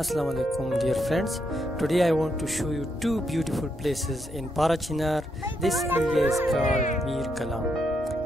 Assalamu alaikum dear friends. Today I want to show you two beautiful places in Parachinar. This area is called Mir Kalam.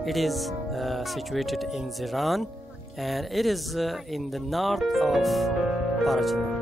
It is uh, situated in Zeran and it is uh, in the north of Parachinar.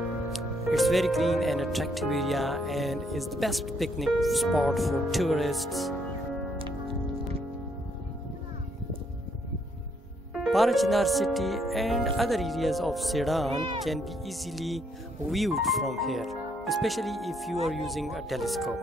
It's very green and attractive area and is the best picnic spot for tourists Parachinar city and other areas of Sedan can be easily viewed from here, especially if you are using a telescope.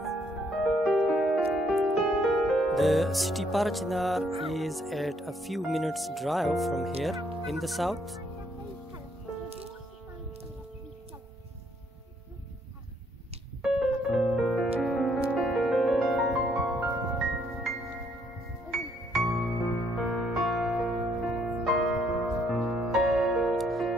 The city Parachinar is at a few minutes drive from here in the south.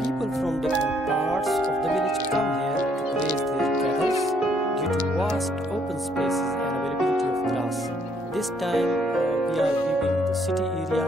People from different parts of the village come here to graze their cattle due to vast open spaces and availability of grass. This time uh, we are viewing the city area.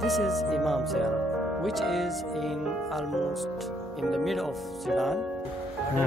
This is Imam Ziarat, which is in almost in the middle of Sudan. We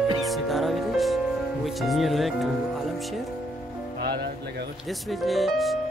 are now in Sidara village, which is Near near lake, to huh? Alamshir. This village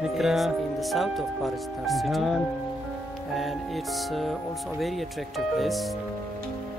Mikra. is in the south of Parachinar city and it's uh, also a very attractive place.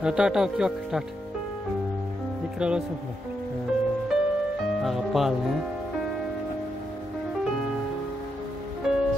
Tata kiok tat. Ikra lo semua. Agapal ne.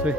Sui.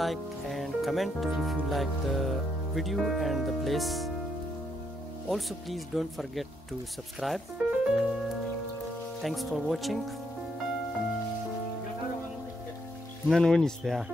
like and comment if you like the video and the place. Also please don't forget to subscribe. Thanks for watching. None one is there